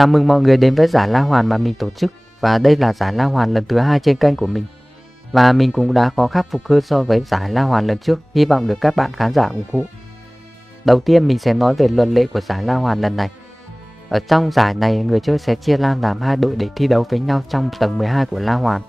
Chào mừng mọi người đến với giải La Hoàn mà mình tổ chức và đây là giải La Hoàn lần thứ hai trên kênh của mình. Và mình cũng đã có khắc phục hơn so với giải La Hoàn lần trước, hy vọng được các bạn khán giả ủng hộ. Đầu tiên mình sẽ nói về luật lệ của giải La Hoàn lần này. Ở trong giải này người chơi sẽ chia ra làm hai đội để thi đấu với nhau trong tầng 12 của La Hoàn.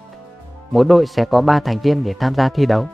Mỗi đội sẽ có 3 thành viên để tham gia thi đấu.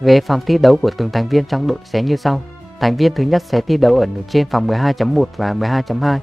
Về phòng thi đấu của từng thành viên trong đội sẽ như sau. Thành viên thứ nhất sẽ thi đấu ở nửa trên phòng 12.1 và 12.2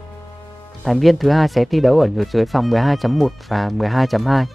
Thành viên thứ hai sẽ thi đấu ở nửa dưới phòng 12.1 và 12.2.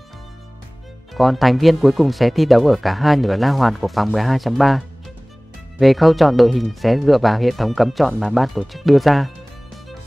Còn thành viên cuối cùng sẽ thi đấu ở cả hai nửa la hoàn của phòng 12.3. Về khâu chọn đội hình sẽ dựa vào hệ thống cấm chọn mà ban tổ chức đưa ra.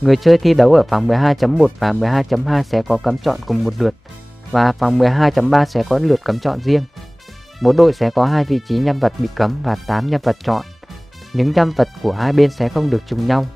Người chơi thi đấu ở phòng 12.1 và 12.2 sẽ có cấm chọn cùng một lượt, và phòng 12.3 sẽ có lượt cấm chọn riêng. Mỗi đội sẽ có hai vị trí nhân vật bị cấm và 8 nhân vật chọn. Những nhân vật của hai bên sẽ không được trùng nhau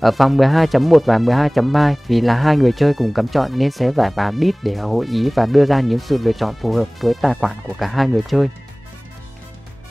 ở phòng 12.1 và 12.2 vì là hai người chơi cùng cắm chọn nên sẽ phải vào bit để hội ý và đưa ra những sự lựa chọn phù hợp với tài khoản của cả hai người chơi.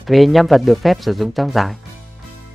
Về nhân vật được phép sử dụng trong giải.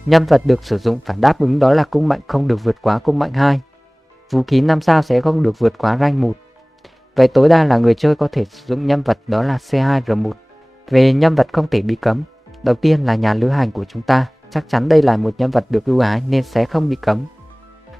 Nhân vật được sử dụng phải đáp ứng đó là cung mạnh không được vượt quá cung mạnh 2 Vũ khí 5 sao sẽ không được vượt quá rank 1 Vậy tối đa là người chơi có thể sử dụng nhân vật đó là C2R1 Về nhân vật không thể bị cấm, Đầu tiên là nhà lữ hành của chúng ta. Chắc chắn đây là một nhân vật được ưu ái nên sẽ không bị cấm.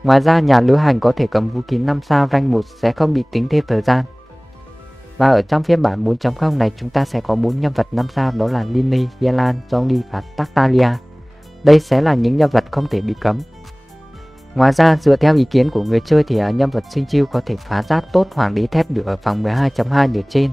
Ngoài ra nhà lữ hành có thể cầm vũ khí 5 sao rank 1 sẽ không bị tính thêm thời gian. Và ở trong phiên bản 4.0 này chúng ta sẽ có 4 nhân vật 5 sao đó là Lily, Yelan, Johnny và Tartalia. Đây sẽ là những nhân vật không thể bị cấm. Ngoài ra dựa theo ý kiến của người chơi thì à, nhân vật sinh chiêu có thể phá giáp tốt hoàng đế thép được ở phòng 12.2 nửa trên.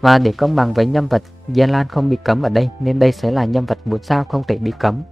Và để công bằng với nhân vật Yelan không bị cấm ở đây nên đây sẽ là nhân vật 4 sao không thể bị cấm.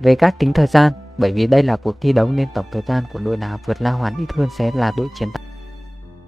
Về các tính thời gian bởi vì đây là cuộc thi đấu nên tổng thời gian của đội nào vượt La Hoàn ít hơn sẽ là đội chiến thắng.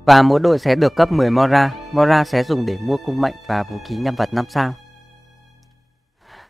Và mỗi đội sẽ được cấp 10 Mora. Mora sẽ dùng để mua cung mệnh và vũ khí nhân vật 5 sao.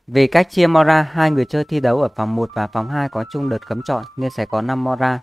Về cách chia Mora, hai người chơi thi đấu ở phòng 1 và phòng 2 có chung đợt cấm chọn nên sẽ có 5 Mora.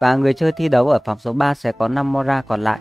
Và người chơi thi đấu ở phòng số 3 sẽ có 5 Mora còn lại.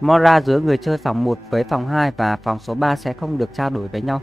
Mora giữa người chơi phòng 1 với phòng 2 và phòng số 3 sẽ không được trao đổi với nhau.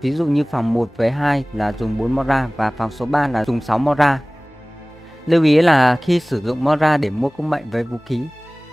Ví dụ như phòng 1 với 2 là dùng 4 Mora và phòng số 3 là dùng 6 Mora. Lưu ý là khi sử dụng Mora để mua cung mạnh với vũ khí,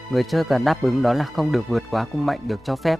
người chơi cần đáp ứng đó là không được vượt quá cung mạnh được cho phép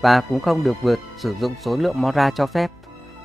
và cũng không được vượt sử dụng số lượng Mora cho phép.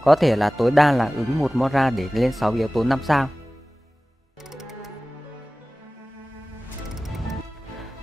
Có thể là tối đa là ứng một Mora để lên 6 yếu tố 5 sao.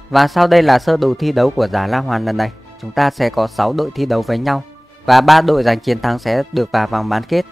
Và sau đây là sơ đồ thi đấu của giải La Hoàn lần này. Chúng ta sẽ có 6 đội thi đấu với nhau và ba đội giành chiến thắng sẽ được vào vòng bán kết.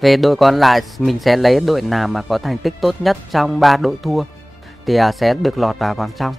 Về đội còn lại, mình sẽ lấy đội nào mà có thành tích tốt nhất trong 3 đội thua thì à, sẽ được lọt vào vòng trong.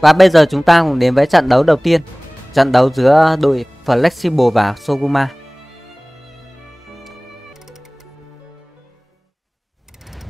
Và bây giờ chúng ta cùng đến với trận đấu đầu tiên. Trận đấu giữa đội Flexible và Soguma.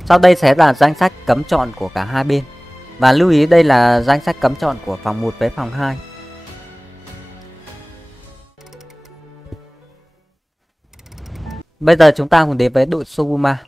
Sau đây sẽ là danh sách cấm chọn của cả hai bên. Và lưu ý đây là danh sách cấm chọn của phòng 1 với phòng 2. Bây giờ chúng ta cùng đến với đội Suguma.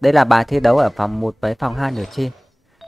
Đây là bài thi đấu ở phòng 1 với phòng 2 nửa trên.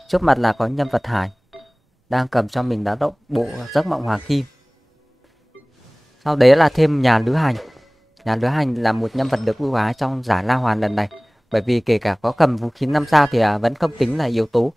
Trước mặt là có nhân vật Hải, đang cầm cho mình đá động bộ giấc mộng hoàng kim. Sau đấy là thêm nhà lữ hành. Nhà lữ hành là một nhân vật được ưu ái trong giải La Hoàn lần này. Bởi vì kể cả có cầm vũ khí 5 sao thì à, vẫn không tính là yếu tố.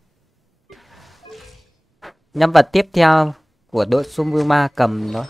Nhân vật tiếp theo của đội Sumuma cầm đó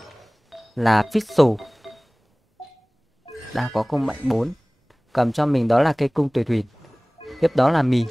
là Fischl đang có cung mạnh 4 cầm cho mình đó là cây cung tùy thủy tiếp đó là mì.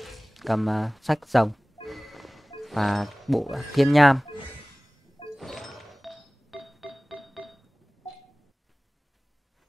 Cầm uh, sách rồng. Và bộ à, thiên nham.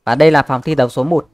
Và đây là phòng thi đấu số 1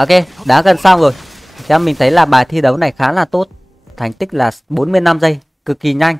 Ok, đá gần xong rồi Theo mình thấy là bài thi đấu này khá là tốt. Thành tích là 45 giây, cực kỳ nhanh.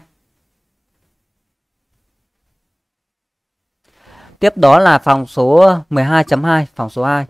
Tiếp đó là phòng số 12.2, phòng số 2.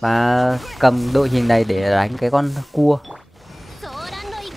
Và cầm đội hình này để đánh cái con cua.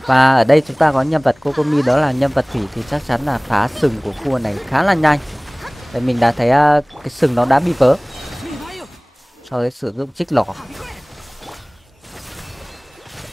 Và ở đây chúng ta có nhân vật Kokomi đó là nhân vật thủy thì chắc chắn là phá sừng của cua này khá là nhanh. Đây mình đã thấy uh, cái sừng nó đã bị vỡ. Sau đấy sử dụng chích lỏ.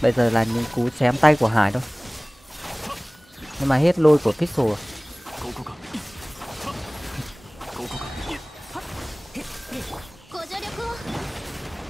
Bây giờ là những cú chém tay của Hải thôi. Nhưng mà hết lôi của Pixel rồi.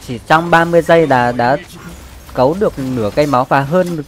Chỉ trong 30 giây là đã cấu được nửa cây máu và hơn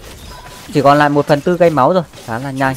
chỉ còn lại một phần tư cây máu rồi khá là nhanh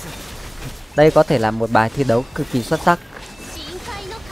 đây có thể là một bài thi đấu cực kỳ xuất sắc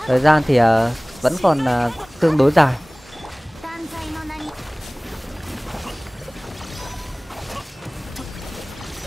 thời gian thì uh, vẫn còn uh, tương đối dài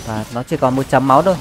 và nó chỉ còn một chấm máu thôi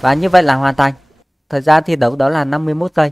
và như vậy là hoàn thành thời gian thi đấu đó là 51 giây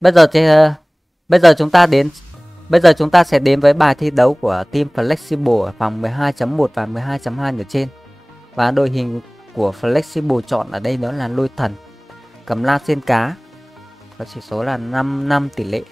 Bây giờ thì ờ, bây giờ chúng ta đến bây giờ chúng ta sẽ đến với bài thi đấu của team Flexible ở phòng 12.1 và 12.2 ở trên. Và đội hình của Flexible chọn ở đây đó là lôi thần, cầm la trên cá. Có chỉ số là 5 năm tỷ lệ.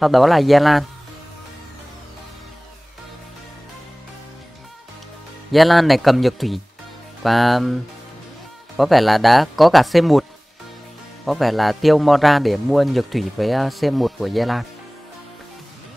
Sau đó là Yelan. Yelan này cầm nhược thủy và có vẻ là đã có cả C1 có vẻ là tiêu Mora để mua nhược thủy với à, C1 của Yelan.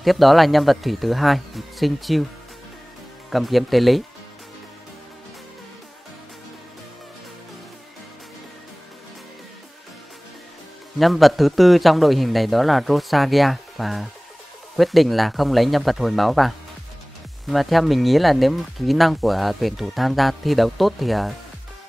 Tiếp đó là nhân vật thủy thứ hai, Sinh Chiêu, cầm kiếm tế lý. Nhân vật thứ tư trong đội hình này đó là Rosaria và quyết định là không lấy nhân vật hồi máu vào. Nhưng mà theo mình nghĩ là nếu kỹ năng của tuyển thủ tham gia thi đấu tốt thì à,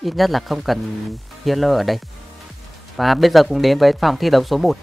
ít nhất là không cần healer ở đây. Và bây giờ cùng đến với phòng thi đấu số 1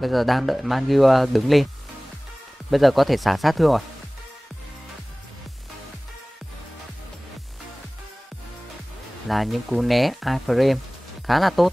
Bây giờ đang đợi Manu à, đứng lên Bây giờ có thể xả sát thương rồi Là những cú né iframe khá là tốt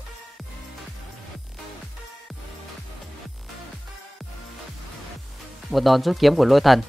Một đòn rút kiếm của lôi thần.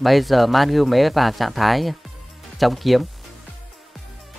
Bây giờ Manu mới vào trạng thái chống kiếm.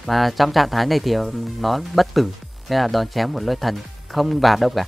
Mà trong trạng thái này thì ờ, nó bất tử, nên là đòn chém của lôi thần không vào đâu cả.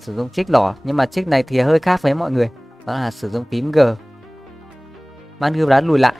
Sử dụng trích đỏ nhưng mà trích này thì hơi khác với mọi người, đó là sử dụng phím g. Man hưu đã lùi lại.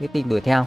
Quyết định đuổi theo.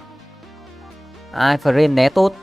Ai né tốt.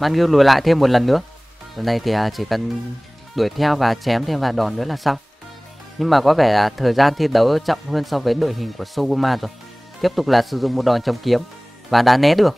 Man lùi lại thêm một lần nữa lần này thì à, chỉ cần đuổi theo và chém thêm vài đòn nữa là xong nhưng mà có vẻ là thời gian thi đấu chậm hơn so với đội hình của Soguma rồi. Tiếp tục là sử dụng một đòn chống kiếm và đã né được.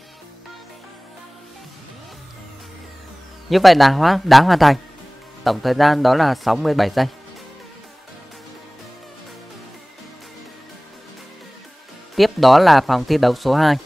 Như vậy là hóa đã hoàn thành. Tổng thời gian đó là 67 giây. Tiếp đó là phòng thi đấu số 2.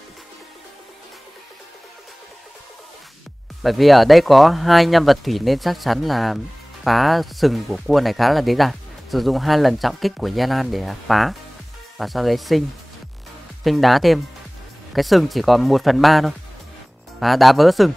Bởi vì ở đây có hai nhân vật thủy nên chắc chắn là phá sừng của cua này khá là dễ dàng. Sử dụng hai lần trọng kích của Yanan để phá và sau đấy sinh. Sinh đá thêm. Cái sừng chỉ còn 1 phần ba thôi. Phá đá vỡ sừng.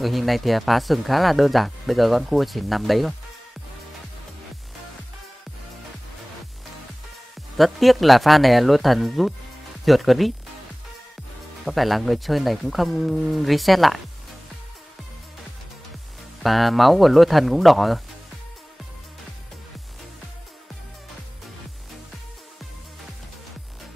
Đội hình này thì phá sừng khá là đơn giản. Bây giờ con cua chỉ nằm đấy thôi. Rất tiếc là pha này lôi thần rút trượt grid có vẻ là người chơi này cũng không reset lại. Và máu của lôi thần cũng đỏ rồi.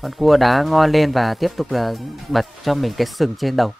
Con cua đá ngoi lên và tiếp tục là bật cho mình cái sừng trên đầu.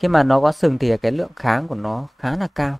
Khi mà nó có sừng thì cái lượng kháng của nó khá là cao.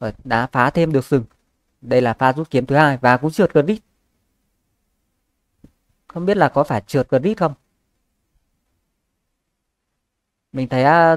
Rồi, đá phá thêm được sừng đây là pha rút kiếm thứ hai và cũng trượt crit không biết là có phải trượt crit không? Mình thấy à,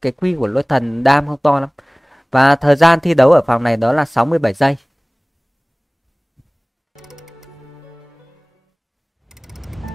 cái quy của lôi thần đam không to lắm. Và thời gian thi đấu ở phòng này đó là 67 giây.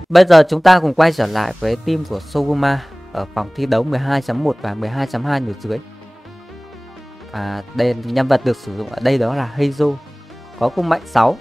Bây giờ chúng ta cùng quay trở lại với team của Soguma ở phòng thi đấu 12.1 và 12.2 nửa dưới. và đây, nhân vật được sử dụng ở đây đó là Heizo có cung mạnh 6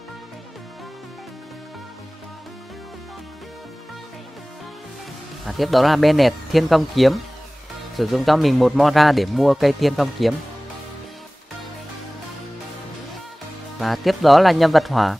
và tiếp đó là Bennett Thiên Công Kiếm. Sử dụng cho mình một Mora để mua cây Thiên Công Kiếm. Và tiếp đó là nhân vật hỏa,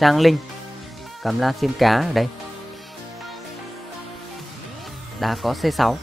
Trang Linh, cầm la xiêm cá ở đây. Đã có C6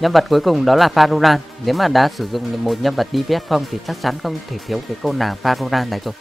Nhân vật cuối cùng đó là Faruran. Nếu mà đã sử dụng một nhân vật DPS không thì chắc chắn không thể thiếu cái cô nàng Faruran này rồi.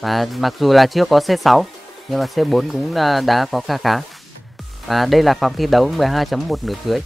Và mặc dù là chưa có C6 Nhưng mà C4 cũng à, đã có khá khá. Và đây là phòng thi đấu 12.1 nửa dưới.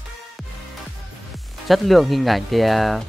Chất lượng hình ảnh thì à,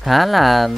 khá là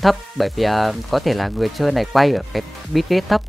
thấp Bởi vì à, có thể là người chơi này quay ở cái bitrate thấp.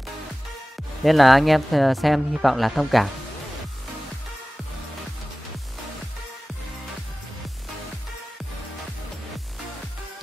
Nên là anh em xem, hy vọng là thông cảm.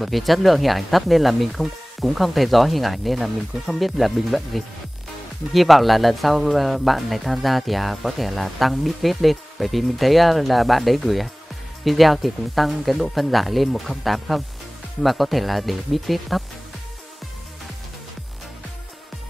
Bởi vì chất lượng hình ảnh thấp nên là mình không cũng không thấy rõ hình ảnh nên là mình cũng không biết là bình luận gì. Hy vọng là lần sau ờ, bạn này tham gia thì à, có thể là tăng bitrate lên. Bởi vì mình thấy ờ, là bạn đấy gửi à, video thì cũng tăng cái độ phân giải lên 1080 nhưng mà có thể là để bitrate thấp.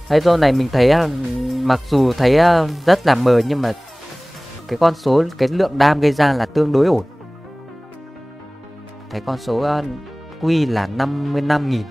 Hydro này mình thấy ờ, mặc dù thấy rất là mờ nhưng mà cái con số cái lượng đam gây ra là tương đối ổn. Thấy con số quy là 55.000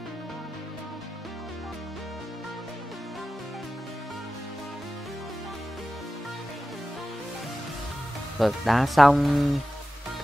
Rồi đá xong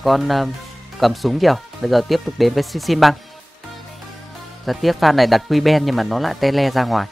con uh, cầm súng kìa Bây giờ tiếp tục đến với Xin băng. Rất tiếc pha này đặt quy ben nhưng mà nó lại tele ra ngoài.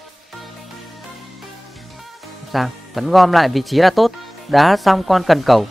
Sao Vẫn gom lại vị trí là tốt. Đá xong con cần cầu.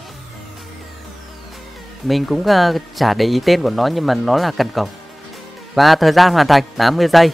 Mình cũng uh, chả để ý tên của nó nhưng mà nó là cần cầu và thời gian hoàn thành 80 giây.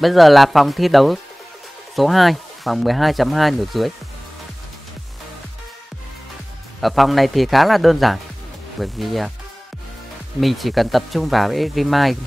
Bây giờ là phòng thi đấu số 2, phòng 12.2 nửa dưới. Ở phòng này thì khá là đơn giản bởi vì à, mình chỉ cần tập trung vào cái remind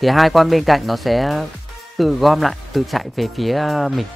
thì hai con bên cạnh nó sẽ tự gom lại, tự chạy về phía mình.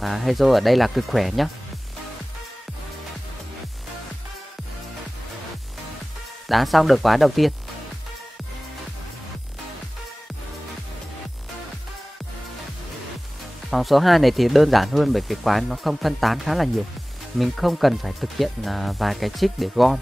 Và Hezo ở đây là cực khỏe nhá. Đã xong được quái đầu tiên. Phòng số 2 này thì đơn giản hơn bởi vì quái nó không phân tán khá là nhiều. Mình không cần phải thực hiện à, vài cái trích để gom.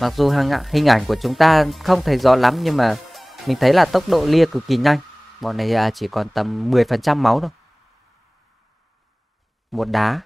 Mặc dù hàng hình ảnh của chúng ta không thấy rõ lắm nhưng mà mình thấy là tốc độ lia cực kỳ nhanh. Bọn này à, chỉ còn tầm 10% máu thôi. Một đá.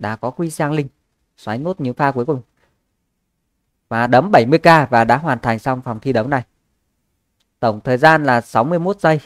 Đã có quy sang linh xoáy nốt những pha cuối cùng. Và đấm 70k và đã hoàn thành xong phòng thi đấu này. Tổng thời gian là 61 giây.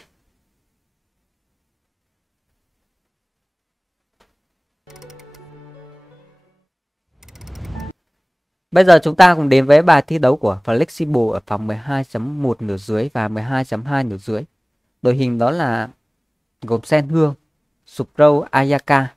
Bây giờ chúng ta cùng đến với bài thi đấu của Flexible ở phòng 12.1 nửa dưới và 12.2 nửa dưới. Đội hình đó là gồm Sen Hương, Supro Ayaka,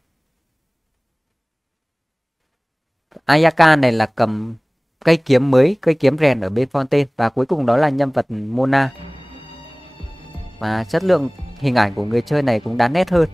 Ayaka này là cầm cây kiếm mới, cây kiếm rèn ở bên Fontaine và cuối cùng đó là nhân vật Mona. Và chất lượng hình ảnh của người chơi này cũng đáng nét hơn.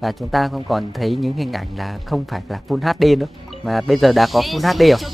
Và chúng ta không còn thấy những hình ảnh là không phải là Full HD nữa mà bây giờ đã có Full HD rồi.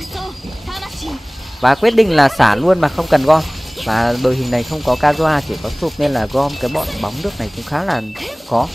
Và quyết định là xả luôn mà không cần gom. Và đội hình này không có Kazuha chỉ có sụp nên là gom cái bọn bóng nước này cũng khá là khó.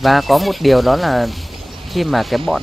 Và có một điều đó là khi mà cái bọn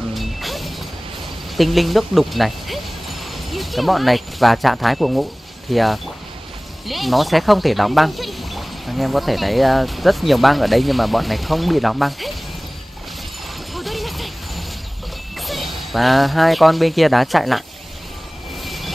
tinh linh nước đục này. Cái bọn này và trạng thái của ngũ thì uh, nó sẽ không thể đóng băng. Anh em có thể thấy uh, rất nhiều băng ở đây nhưng mà bọn này không bị đóng băng. Và hai con bên kia đã chạy lại.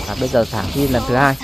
Và bây giờ thả phi lần thứ hai.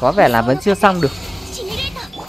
Có vẻ là vẫn chưa xong được.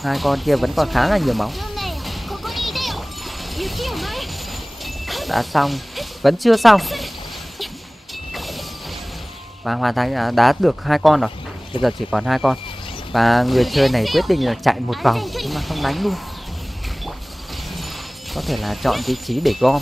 Hai con kia vẫn còn khá là nhiều máu. Đã xong. Vẫn chưa xong. Và hoàn thành à, đã được hai con rồi. Bây giờ chỉ còn hai con. Và người chơi này quyết định là chạy một vòng, nhưng mà không đánh luôn. Có thể là chọn vị trí để gom.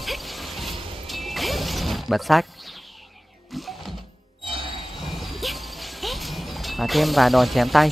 Bật sách. Và thêm vài đòn chém tay.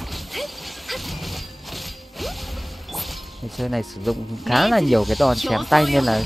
Người chơi này sử dụng khá là nhiều cái đòn chém tay nên là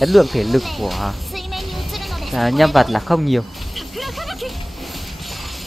cái lượng thể lực của à, nhân vật là không nhiều.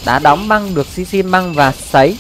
Đá đóng băng được xi xi băng và sấy.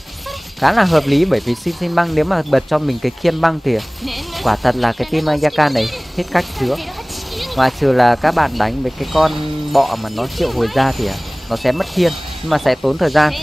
Khá là hợp lý bởi vì xi xi băng nếu mà bật cho mình cái khiên băng thì quả thật là cái team Ayaka này hết cách chứa. Ngoại trừ là các bạn đánh với cái con bọ mà nó triệu hồi ra thì nó sẽ mất khiên nhưng mà sẽ tốn thời gian.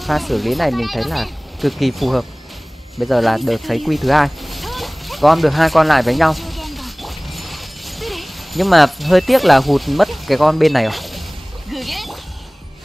Pha xử lý này mình thấy là cực kỳ phù hợp bây giờ là đợt sấy quy thứ hai. Gom được hai con lại với nhau. Nhưng mà hơi tiếc là hụt mất cái con bên này rồi.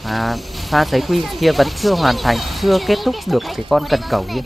À pha sấy quy kia vẫn chưa hoàn thành, chưa kết thúc được cái con cần cầu kia.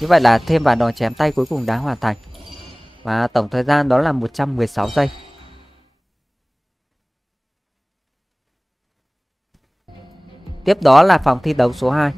Như vậy là thêm vài đòn chém tay cuối cùng đã hoàn thành. Và tổng thời gian đó là 116 giây. Tiếp đó là phòng thi đấu số 2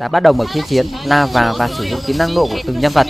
đã bắt đầu mở khiêu chiến la vào và sử dụng kỹ năng nộ của từng nhân vật.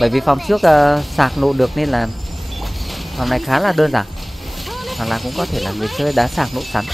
Bởi vì phòng trước uh, sạc nộ được nên là phòng này khá là đơn giản. Hoặc là cũng có thể là người chơi đá sạc nộ sẵn.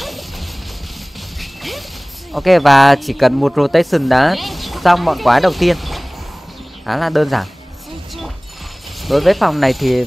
Ok và chỉ cần một rotation đã xong bọn quái đầu tiên. Khá là đơn giản đối với phòng này thì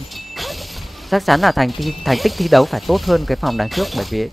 chắc chắn là thành thi, thành tích thi đấu phải tốt hơn cái phòng đằng trước bởi vì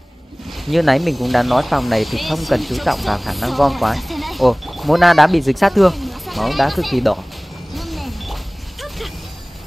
như nãy mình cũng đã nói phòng này thì không cần chú trọng vào khả năng gom quá. ồ mona đã bị dịch sát thương máu đã cực kỳ đỏ.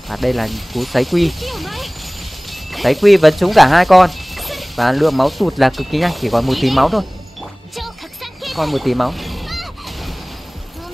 Và đây là cú sấy quy. Sấy quy vẫn trúng cả hai con. Và lượng máu tụt là cực kỳ nhanh chỉ còn một tí máu thôi. Còn một tí máu.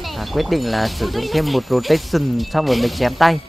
Và quyết định là sử dụng thêm một rotation xong rồi mình chém tay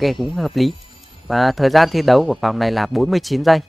ok cũng hợp lý và thời gian thi đấu của vòng này là 49 giây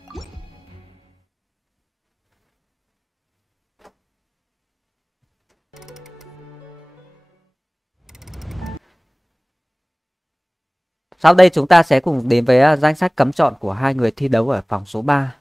Sau đây chúng ta sẽ cùng đến với à, danh sách cấm chọn của hai người thi đấu ở vòng số 3.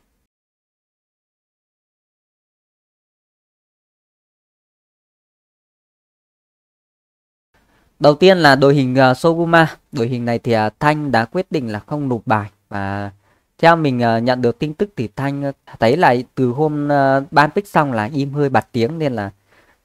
Đầu tiên là đội hình uh, Soguma. Đội hình này thì uh, Thanh đã quyết định là không nộp bài và theo mình uh, nhận được tin tức thì Thanh thấy là từ hôm uh, ban pick xong là im hơi bật tiếng nên là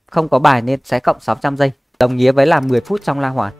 không có bài nên sẽ cộng 600 giây, đồng nghĩa với là 10 phút trong la hoàn.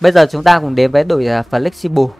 Bây giờ chúng ta cùng đến với đội uh, Flexible.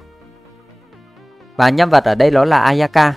Và nhân vật ở đây đó là Ayaka.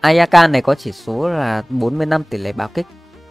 Ayaka này có chỉ số là 45 tỷ lệ bạo kích,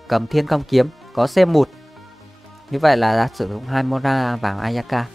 cầm thiên công kiếm, có C1. Như vậy là đã sử dụng hai Mora vào Ayaka.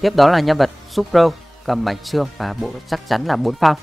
Tiếp đó là nhân vật Supro, cầm bánh trương và bộ chắc chắn là 4 phong.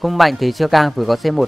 Cung mạnh thì chưa cao vừa có C1.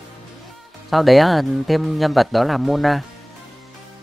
Sau đấy là thêm nhân vật đó là Mona.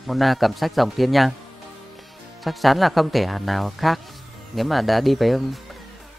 Mona cầm sách dòng thiên nhang chắc chắn là không thể à, nào khác nếu mà đã đi với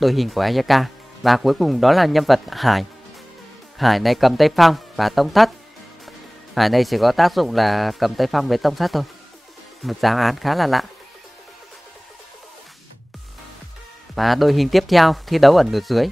đội hình của Ayaka và cuối cùng đó là nhân vật Hải Hải này cầm tay phong và tông thất Hải này chỉ có tác dụng là cầm tay phong với tông thất thôi một giáo án khá là lạ và đội hình tiếp theo, thi đấu ở nửa dưới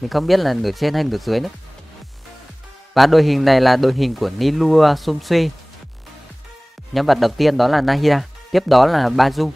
mình không biết là nửa trên hay nửa dưới nữa và đội hình này là đội hình của Nilu Sumsui nhân vật đầu tiên đó là Nahira, Tiếp đó là Bazu.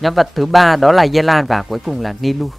Nhân vật thứ ba đó là Yelan và cuối cùng là Nilu.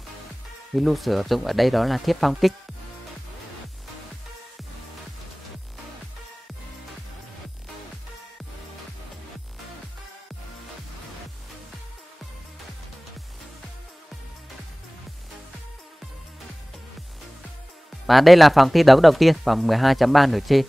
Nilu sử dụng ở đây đó là thiết phong kích. Và đây là phòng thi đấu đầu tiên, vòng 12.3 nửa trên.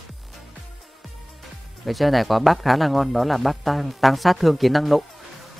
Người chơi này có bắp khá là ngon đó là bắp tăng, tăng sát thương kỹ năng nộ.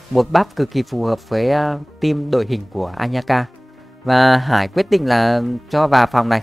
Một bắp cực kỳ phù hợp với uh, team đội hình của Anyaka. Và Hải quyết định là cho vào phòng này.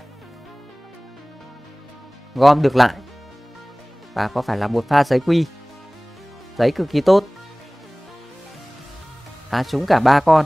Gom được lại. Và có phải là một pha giấy quy. Giấy cực kỳ tốt. đá trúng cả ba con.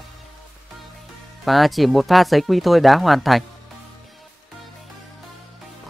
Và chỉ một pha giấy quy thôi đã hoàn thành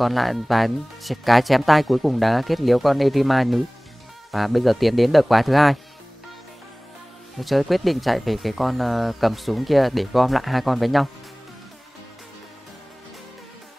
còn lại và cái chém tay cuối cùng đã kết liễu con Erima nữ và bây giờ tiến đến đợt quái thứ hai. Người chơi quyết định chạy về cái con uh, cầm súng kia để gom lại hai con với nhau.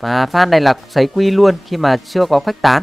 Và phan này là sấy quy luôn khi mà chưa có khuếch tán.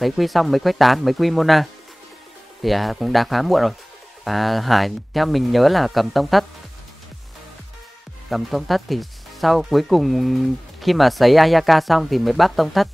Sấy quy xong mới khuếch tán, mới quy Mona. Thì à, cũng đã khá muộn rồi. Và Hải theo mình nhớ là cầm tông thất. Cầm tông thất thì sau cuối cùng khi mà sấy Ayaka xong thì mới bắt tông thất.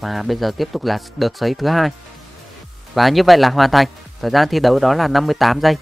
Và bây giờ tiếp tục là đợt sấy thứ hai. Và như vậy là hoàn thành. Thời gian thi đấu đó là 58 giây.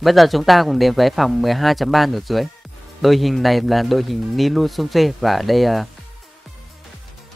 Bây giờ chúng ta cùng đến với phòng 12.3 nửa dưới. Đội hình này là đội hình Nilu Sunse Và ở đây uh,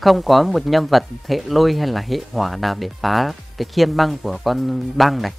không có một nhân vật hệ lôi hay là hệ hỏa nào để phá cái khiên băng của con băng này.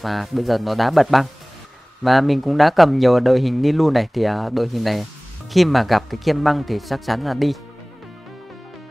Và bây giờ nó đã bật băng. Và mình cũng đã cầm nhiều đội hình Nilu này Thì à, đội hình này khi mà gặp cái khiên băng thì chắc chắn là đi.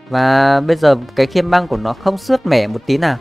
Và bây giờ cái khiên băng của nó không sướt mẻ một tí nào.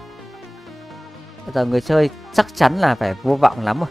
Bây giờ người chơi chắc chắn là phải vô vọng lắm rồi.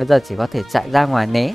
Bây giờ chỉ có thể chạy ra ngoài né.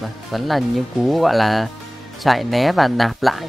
Và vẫn là những cú, gọi là, chạy né và nạp lại.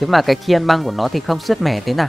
Chứ mà cái khiên băng của nó thì không sứt mẻ thế nào.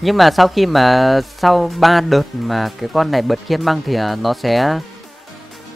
Nhưng mà sau khi mà, sau ba đợt mà cái con này bật khiên băng thì à, nó sẽ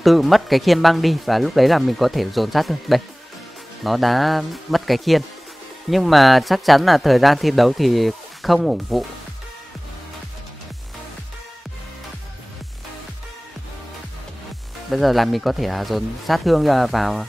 tự mất cái khiên băng đi. Và lúc đấy là mình có thể dồn sát thôi. đây, nó đã mất cái khiên nhưng mà chắc chắn là thời gian thi đấu thì không ủng vụ. bây giờ là mình có thể à, dồn sát thương à, vào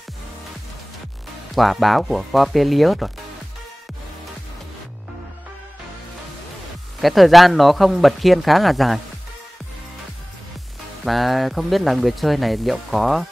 quả báo của Copelius rồi cái thời gian nó không bật khiên khá là dài và không biết là người chơi này liệu có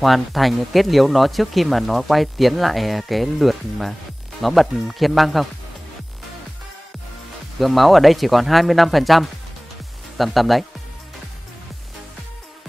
hoàn thành kết liễu nó trước khi mà nó quay tiến lại à, cái lượt mà nó bật khiên băng không? Lượng máu ở đây chỉ còn 25% tầm tầm đấy.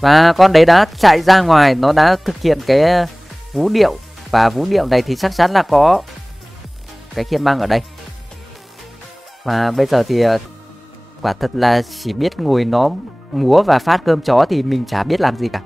Và con đấy đã chạy ra ngoài, nó đã thực hiện cái uh, vũ điệu. Và vũ điệu này thì chắc chắn là có cái khiên băng ở đây. Và bây giờ thì uh, quả thật là chỉ biết ngồi nó múa và phát cơm chó thì mình chả biết làm gì cả.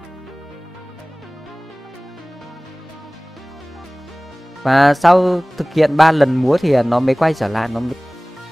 Và sau thực hiện 3 lần múa thì nó mới quay trở lại, nó mới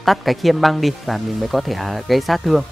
tắt cái khiêm băng đi và mình mới có thể à, gây sát thương.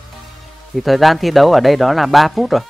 Thì thời gian thi đấu ở đây đó là 3 phút rồi.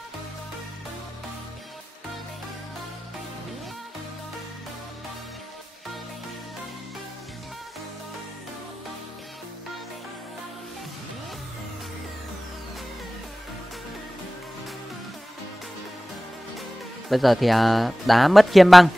Bây giờ thì à, đá mất khiên băng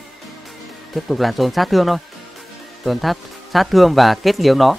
Tiếp tục là dồn sát thương thôi. Dồn tháp sát thương và kết liễu nó.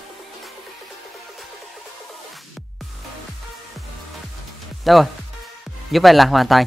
Đâu rồi. Như vậy là hoàn thành.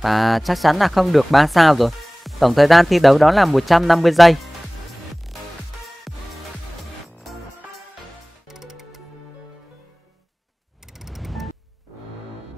Và chắc chắn là không được 3 sao rồi. Tổng thời gian thi đấu đó là 150 giây.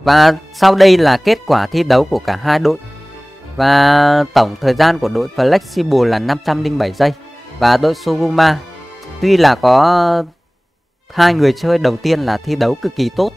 Và sau đây là kết quả thi đấu của cả hai đội. Và tổng thời gian của đội Flexible là 507 giây. Và đội Suguma tuy là có hai người chơi đầu tiên là thi đấu cực kỳ tốt.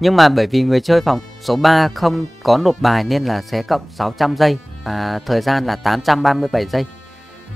Nhưng mà bởi vì người chơi phòng số 3 không có nộp bài nên là sẽ cộng 600 giây. Và thời gian là 837 giây.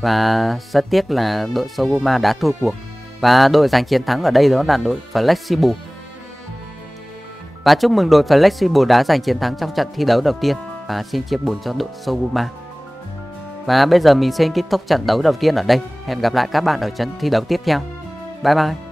Và rất tiếc là đội Suguma đã thua cuộc. Và đội giành chiến thắng ở đây đó là đội Flexible. Và chúc mừng đội Flexible đã giành chiến thắng trong trận thi đấu đầu tiên và xin chia buồn cho đội Soguma. Và bây giờ mình xin kết thúc trận đấu đầu tiên ở đây. Hẹn gặp lại các bạn ở trận thi đấu tiếp theo. Bye bye.